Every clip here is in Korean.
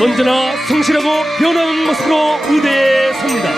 언제나 성실하고 변화하는 모습으로 무대에 섭니다.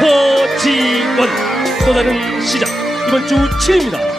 서지원 또 다른 시작 이번 주 7입니다.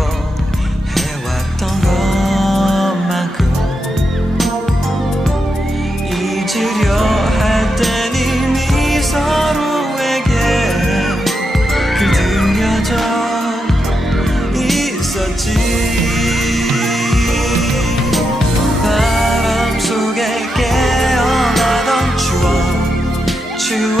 추워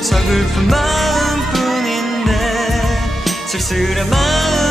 서글픈 마음뿐인데 쓸쓸한 마음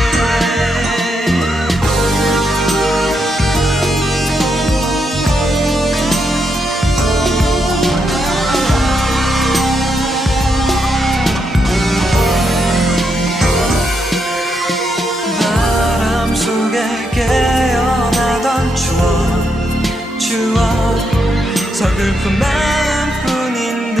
고마움뿐인데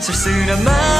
쓸쓸한 마음